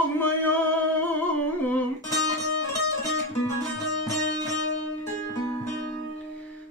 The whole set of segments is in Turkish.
hiç dolmuyor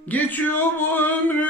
Geçiyor bu ömrüme.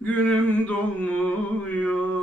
Günüm dolmuyor.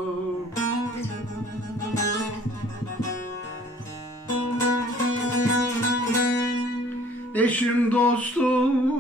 Eşim dostum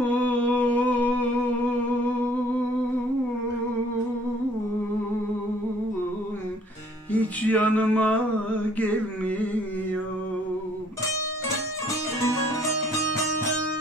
Yanıma gelmiyor.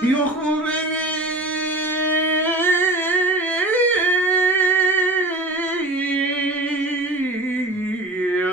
Yok mu beni?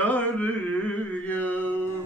Arayan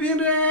birer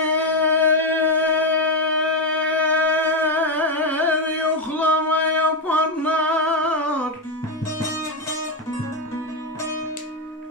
yoklama yaparlar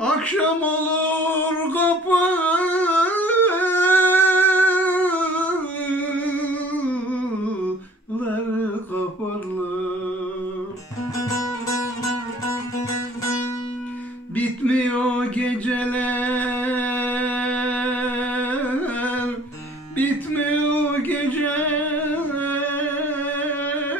Akşam olur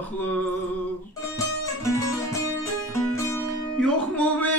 sabahlar. Yok mu beni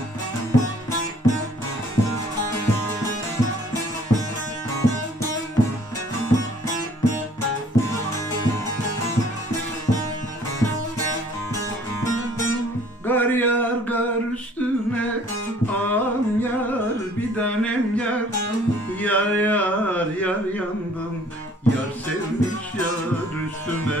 Yar yar yar yandım. Yar sevmiş yar üstüme.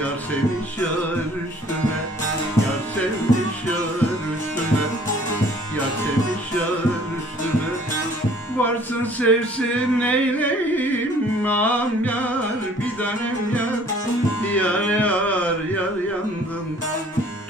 Yar sevmiş yar üstüme. Yar sevmiş yar üstüme. Yar sevmiş yar üstüme. Varsın sevsin neyleyim? Am yar bir tanem yar. Yar yar yar yandım.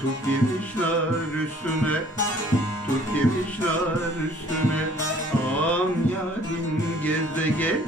Tut yemişler üstüne Yemişler üstüne. Am yarim gel de gel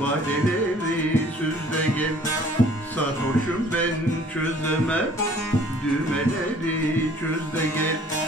Badeleri süz de gel. Sarhoşum ben çözemem Düğmeleri çöz de gel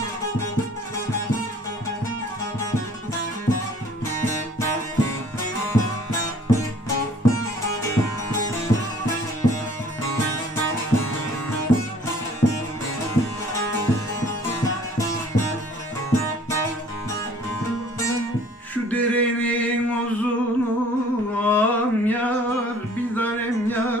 Şu derenin uzunu am yar bidarem yar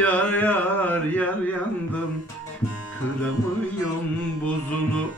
Yar yar yar yandım. Kıramıyorum buzunu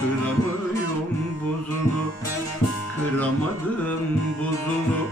Kıramıyorum buzunu Kıramadım buzunu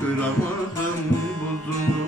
Kıramadım buzunu.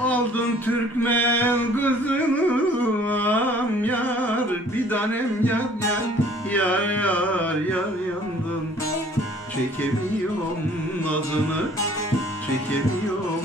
Aldım Türkmen kızını Am yar bir tanem yar yar Yar yar yar Çekemiyorum nazını Çekemiyorum